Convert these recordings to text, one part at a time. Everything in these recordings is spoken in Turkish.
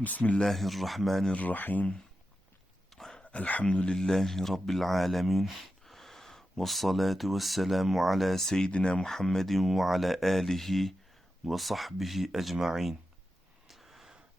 Bismillahirrahmanirrahim. Elhamdülillahi Rabbil alemin. Ve salatu ve selamu ala seyyidina Muhammedin ve ala alihi ve sahbihi ecma'in.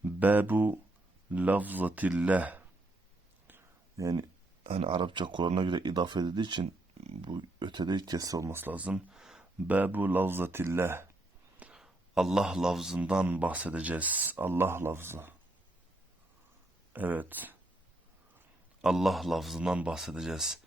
Babu lafzatillah. Yani hani Arapça Kur'an'a göre idafe edildiği için bu ötede kesir olması lazım. Babu lafzatillah. Allah lafzından bahsedeceğiz. Allah lafzı. Evet. Allah lafzından bahsedeceğiz.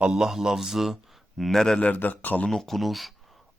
Allah lafzı nerelerde kalın okunur?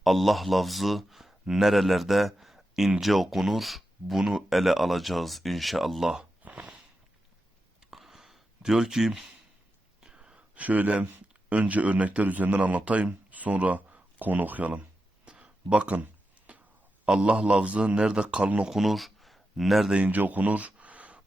Allah lafzı nerelerde ince okunur? Bunu ele alacağız inşallah. Diyor ki şöyle önce örnekler üzerinden anlatayım sonra konu okuyalım. Bakın Allah lafzı nerede kalın okunur, nerede ince okunur?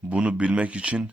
Bunu bilmek için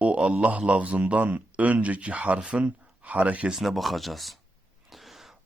o Allah lafzından önceki harfin harekesine bakacağız.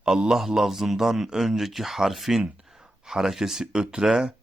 Allah lafzından önceki harfin harekesi ötre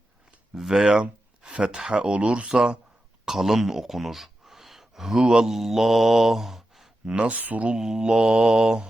veya fethe olursa kalın okunur. Huvallah, Nasrullah,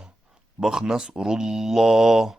bak Nasrullah.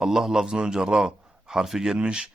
Allah lafzından önce ra harfi gelmiş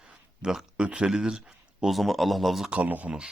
ve ötrelidir. O zaman Allah lafzı kalın okunur.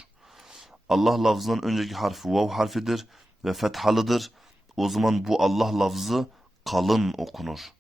Allah lafzından önceki harfi vav harfidir ve fethalıdır. O zaman bu Allah lafzı kalın okunur.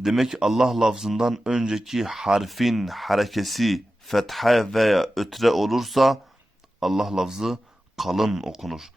Demek ki Allah lafzından önceki harfin harekesi fetha veya ötre olursa Allah lafzı kalın okunur.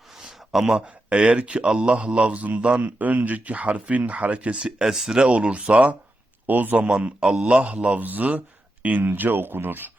Ama eğer ki Allah lafzından önceki harfin harekesi esre olursa o zaman Allah lafzı ince okunur.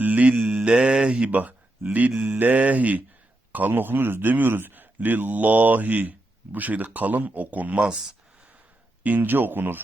Lillahi bak. Lillahi. Kalın okumuyoruz demiyoruz. Lillahi. Bu şekilde kalın okunmaz. İnce okunur.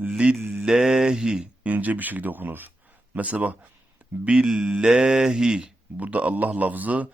Lillahi. ince bir şekilde okunur. Mesela bak. Billahi. Burada Allah lafzı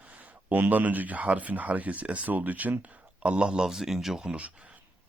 ondan önceki harfin hareketi esi olduğu için Allah lafzı ince okunur.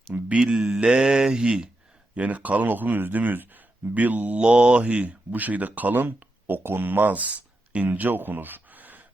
Billahi. Yani kalın okumuyoruz demiyoruz. Billahi. Bu şekilde kalın okunmaz. ince okunur.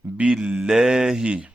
Billahi.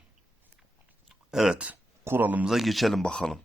Evet. Kuralımıza geçelim bakalım.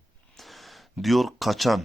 Diyor kaçan.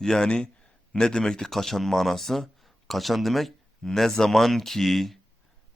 Yani ne demekti kaçan manası? Kaçan demek ne zaman ki,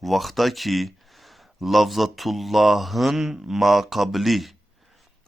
vakta ki, lafzatullahın makabli,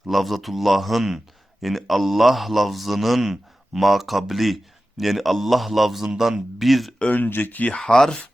lafzatullahın yani Allah lafzının makabli yani Allah lafzından bir önceki harf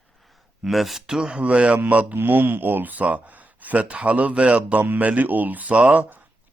meftuh veya madmum olsa, fethalı veya dammeli olsa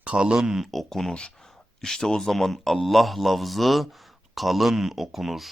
kalın okunur. İşte o zaman Allah lafzı kalın okunur.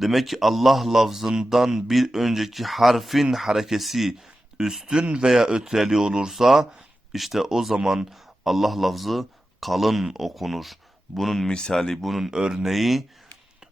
Demek ki Allah lafzından bir önceki harfin harekesi üstün veya öteli olursa işte o zaman Allah lafzı kalın okunur. Bunun misali, bunun örneği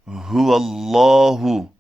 Huvallahu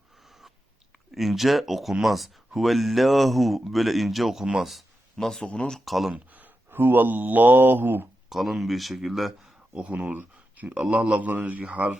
ince okunmaz. Huvallahu böyle ince okunmaz. Nasıl okunur? Kalın. Huvallahu kalın bir şekilde okunur. Çünkü Allah lafzından önceki harf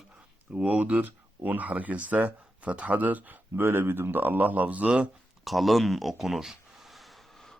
vav'dır. Onun hareketi de fethadır. Böyle bir durumda Allah lafzı kalın okunur.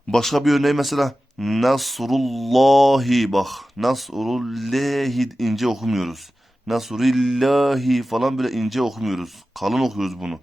Başka bir örneği mesela Nasrullahi bak. Nasrullahi ince okumuyoruz. Nasrillahi falan böyle ince okumuyoruz. Kalın okuyoruz bunu.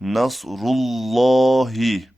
Nasrullahi.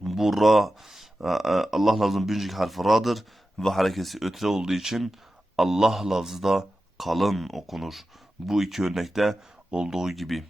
Bu ra e, e, Allah lafzının birinci harfi ra'dır ve harekesi ötre olduğu için Allah lafzı da kalın okunur. Bu iki örnekte olduğu gibi.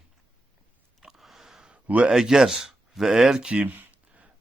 Ve eğer ve eğer ki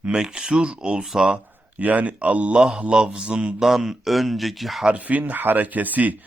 meksur olsa yani Allah lafzından önceki harfin harekesi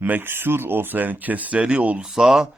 meksur olsa yani kesreli olsa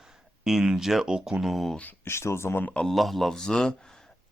ince okunur. İşte o zaman Allah lafzı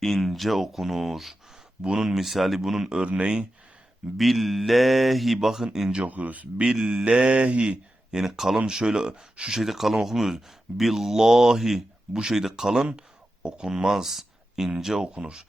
ince okunur. Bunun misali, bunun örneği billahi bakın ince okuyoruz. Billahi yani kalın şöyle şu şekilde kalın okumuyoruz. Billahi bu şekilde kalın okunmaz. ince okunur.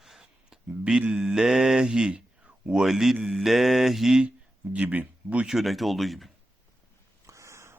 Billahi ve lillahi gibi. Bu iki örnekte olduğu gibi.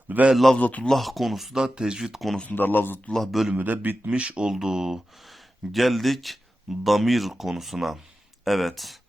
Ve lafzatullah konusu da tecvid konusunda lafzatullah bölümü de bitmiş oldu. Geldik damir konusuna. Evet.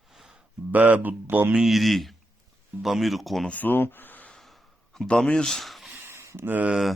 Babu damiri. Damir konusu. Damir e,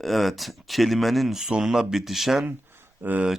evet kelimenin sonuna bitişen e,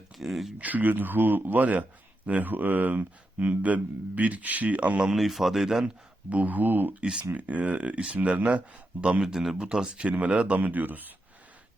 şu hu var ya e, e, bir kişi anlamını ifade eden bu hu ismi, e, isimlerine damir denir. Bu tarz kelimelere damir diyoruz.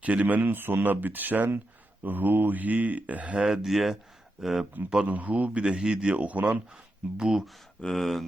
Kelimenin sonuna bitişen hu, hi, he diye e, pardon hu bir de hi diye okunan bu e,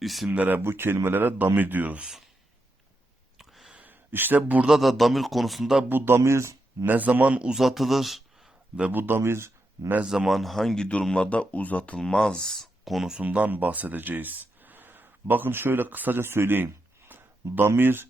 isimlere, bu kelimelere damir diyoruz. İşte burada da damir konusunda bu damir ne zaman uzatılır ve bu damir ne zaman hangi durumlarda uzatılmaz konusundan bahsedeceğiz. Bakın şöyle kısaca söyleyeyim. Damir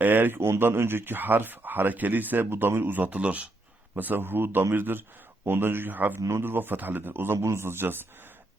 eğer ki ondan önceki harf harekeli ise bu damir uzatılır. Mesela hu damirdir. Ondan önceki harf nundur ve fethalidir. O zaman bunu uzatacağız.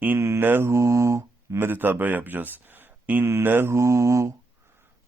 İnnehu meditabe yapacağız. İnnehu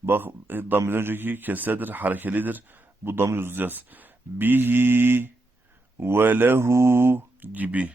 Bak e, damirden önceki kesredir, harekelidir. Bu damir uzayacağız. Bihi ve lehu gibi.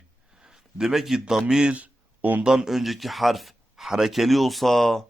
Demek ki damir ondan önceki harf harekeli olsa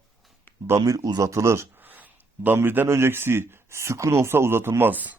damir uzatılır. Damirden öncekisi sükun olsa uzatılmaz.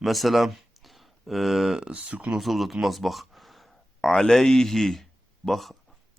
Mesela e, sükun olsa uzatılmaz. Bak aleyhi bak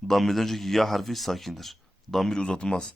damirden önceki ya harfi sakindir. Damir uzatılmaz.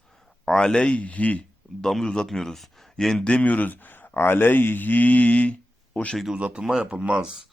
Aleyhi damir uzatmıyoruz. Yani demiyoruz aleyhi o şekilde uzatılma yapılmaz.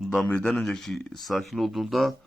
Damirden önceki sakin olduğunda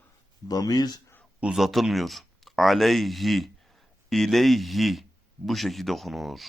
damir uzatılmıyor. Aleyhi, ileyhi bu şekilde okunur.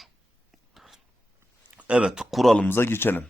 Evet, kuralımıza geçelim.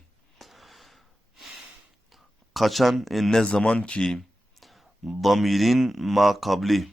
Kaçan e, ne zaman ki damirin makabli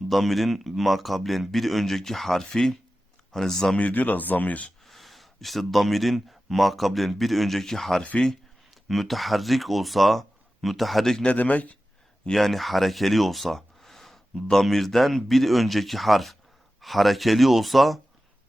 damirin makablen bir önceki harfi hani zamir diyorlar zamir işte damirin makablen bir önceki harfi müteharrik olsa müteharrik ne demek? Yani harekeli olsa damirden bir önceki harf harekeli olsa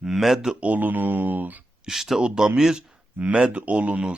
med olunur. İşte o damir med olunur.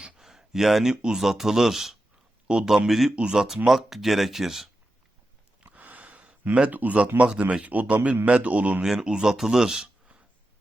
Yani uzatılır. O damiri uzatmak gerekir. Med uzatmak demek. O damir med olunur. Yani uzatılır.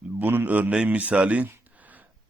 Bunun örneği misali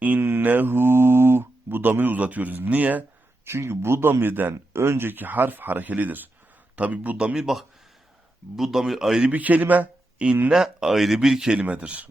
innehu bu damiri uzatıyoruz. Niye? Çünkü bu damirden önceki harf harekelidir. Tabi bu damir bak bu damir ayrı bir kelime, inne ayrı bir kelimedir.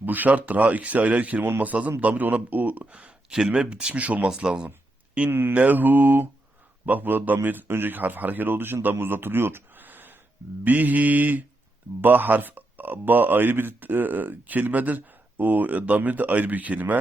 Bu şarttır ha ikisi ayrı ayrı kelime olması lazım. Damir ona o kelime bitişmiş olması lazım. İnnehu bak burada damir önceki harf harekeli olduğu için damir uzatılıyor. Bihi ba harf ba ayrı bir e, kelimedir. O e, damir de ayrı bir kelime.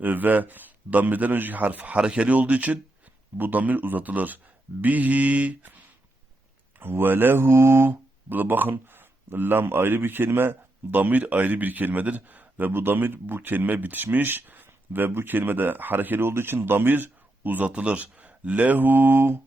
E, ve damirden önceki harf harekeli olduğu için bu damir uzatılır. Bihi ve lehu burada bakın lam ayrı bir kelime, damir ayrı bir kelimedir ve bu damir bu kelime bitişmiş ve bu kelimede harekeli olduğu için damir uzatılır. Lehu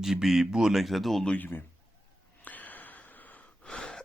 gibi bu örneklerde olduğu gibi.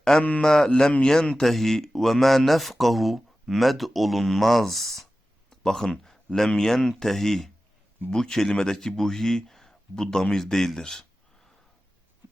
Emma lem yentehi ve ma nefkahu med olunmaz. Bakın lem yentehi bu kelimedeki bu hi bu damir değildir.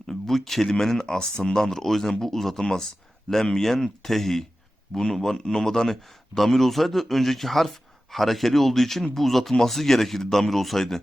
Bu kelimenin aslındandır. O yüzden bu uzatılmaz. Lem yentehi. Bunu normalde hani damir olsaydı önceki harf harekeli olduğu için bu uzatılması gerekirdi damir olsaydı.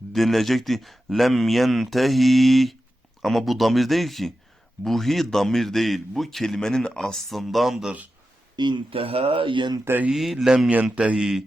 Denilecekti lem yentehi ama bu damir değil ki. Bu hi damir değil. Bu kelimenin aslındandır. İnteha yentehi lem yentehi.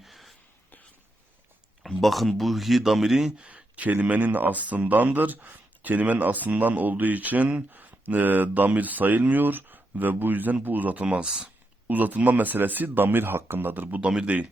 Bakın bu hi damiri kelimenin aslındandır Kelimenin aslından olduğu için e, damir sayılmıyor ve bu yüzden bu uzatılmaz. Uzatılma meselesi damir hakkındadır. Bu damir değil.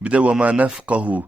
Bir de وَمَا نَفْقَهُ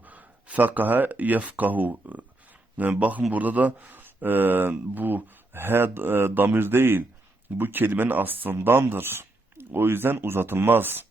فَقَهَ يَفْقَهُ yani Bakın burada da e, bu he e, damir değil. Bu kelimenin aslındandır. O yüzden uzatılmaz.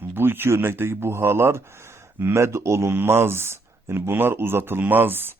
Bu iki örnekteki bu halar med olunmaz. Yani bunlar uzatılmaz.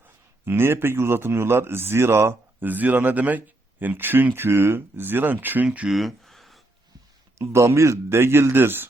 Niye peki uzatılmıyorlar? Zira. Zira ne demek? Yani çünkü. Zira çünkü damir değildir.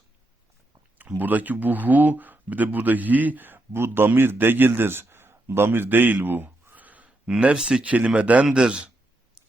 Buradaki bu hu bir de burada hi bu damir değildir. Damir değil bu. Nefsi kelimedendir.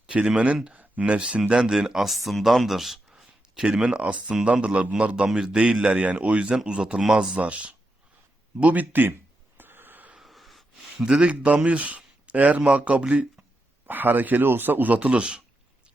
Kelimenin nefsindendir, yani aslındandır. Kelimenin aslındandırlar. Bunlar damir değiller yani. O yüzden uzatılmazlar. Bu bitti. Dedik damir eğer makabli harekeli olsa uzatılır.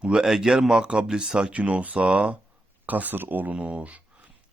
Ve eğer makabli sakin olsa kasır olunur.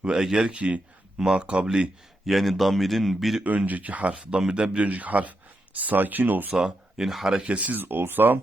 Ve eğer ki makabli yani damirin bir önceki harf, damirden bir önceki harf sakin olsa yani hareketsiz olsa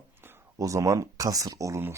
o zaman kasır olunur.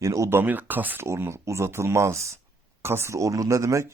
Yani o damir kasır olunur, uzatılmaz. Kasır olunur ne demek?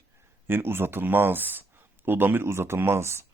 Yani uzatılmaz. O damir uzatılmaz.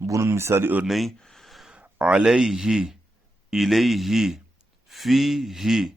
Bunun misali örneği aleyhi, ileyhi, fihi.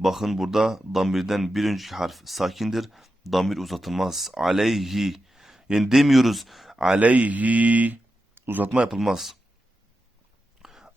Bakın burada damirden bir önceki harf sakindir. Damir uzatılmaz. Aleyhi. Yani demiyoruz aleyhi. Uzatma yapılmaz.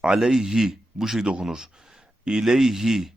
Aleyhi. Bu şekilde okunur. İleyhi.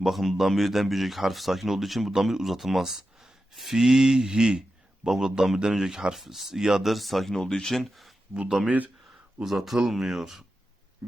Bakın damirden bir önceki harf sakin olduğu için bu damir uzatılmaz. Fihi. Bak burada damirden önceki harf yadır sakin olduğu için bu damir uzatılmıyor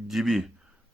gibi.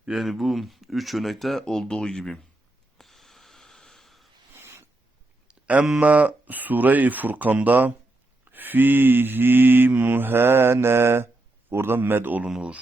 Yani bu üç örnekte olduğu gibi. Emma Sure-i Furkan'da fihi muhane orada med olunur.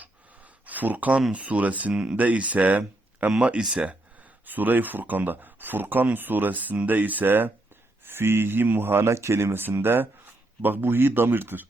Furkan suresinde ise emma ise Sure-i Furkan'da Furkan suresinde ise fihi muhane kelimesinde bak bu hi damirdir.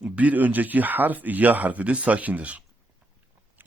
Bir önceki harf ya harfidir, sakindir.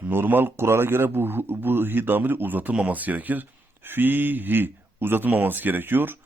Normal Kur'an'a göre bu, bu hi damiri uzatılmaması gerekir. Fihi uzatılmaması gerekiyor.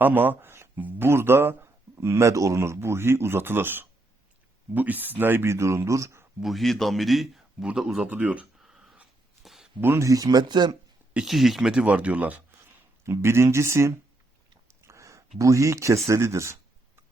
Ama burada med olunur. Bu hi uzatılır. Bu istisnai bir durumdur. Bu hi damiri burada uzatılıyor. Bunun hikmette iki hikmeti var diyorlar. Birincisi bu hi kesrelidir.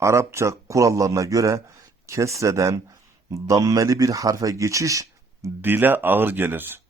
Arapça kurallarına göre kesreden dammeli bir harfe geçiş dile ağır gelir.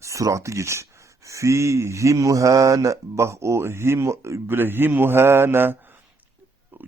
Süratli geç. Fi muhane bak o him böyle himuhane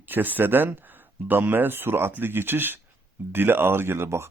kesreden dammeye süratli geçiş dile ağır gelir bak.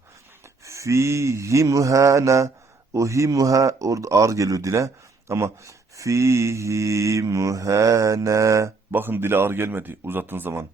Fi muhane o himuha orada ağır geliyor dile ama fihi muhane bakın dile ağır gelmedi uzattığın zaman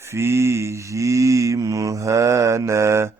fihi muhane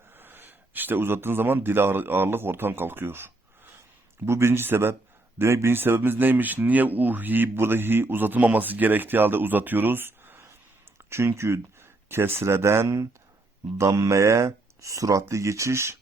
işte uzattığın zaman dil ağır, ağırlık ortadan kalkıyor. Bu birinci sebep. Demek birinci sebebimiz neymiş? Niye uhi burada hi uzatılmaması gerektiği halde uzatıyoruz? Çünkü kesreden dammeye süratli geçiş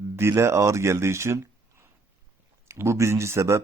dile ağır geldiği için bu birinci sebep.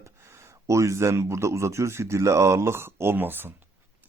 O yüzden burada uzatıyoruz ki dile ağırlık olmasın.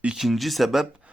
İkinci sebep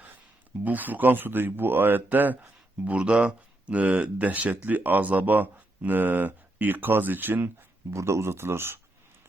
bu Furkan Sure'deki bu ayette burada e, dehşetli azaba e, ikaz için burada uzatılır.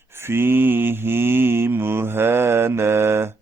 Fihi muhane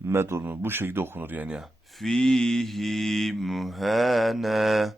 med olunur. Bu şekilde okunur yani ya. Fihi muhane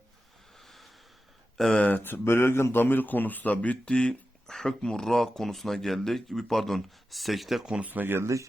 Evet, böylelikle damir konusu da bitti. Hükmü ra konusuna geldik. Pardon, sekte konusuna geldik.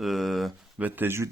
Ee, ve tecvid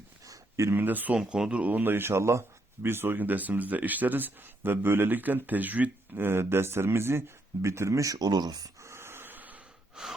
ilminde son konudur. Onu da inşallah bir sonraki dersimizde işleriz. Ve böylelikle tecvid e, derslerimizi bitirmiş oluruz.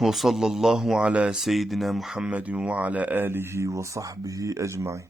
Ve sallallahu ala seyyidina Muhammedin ve ala alihi ve sahbihi ecmain.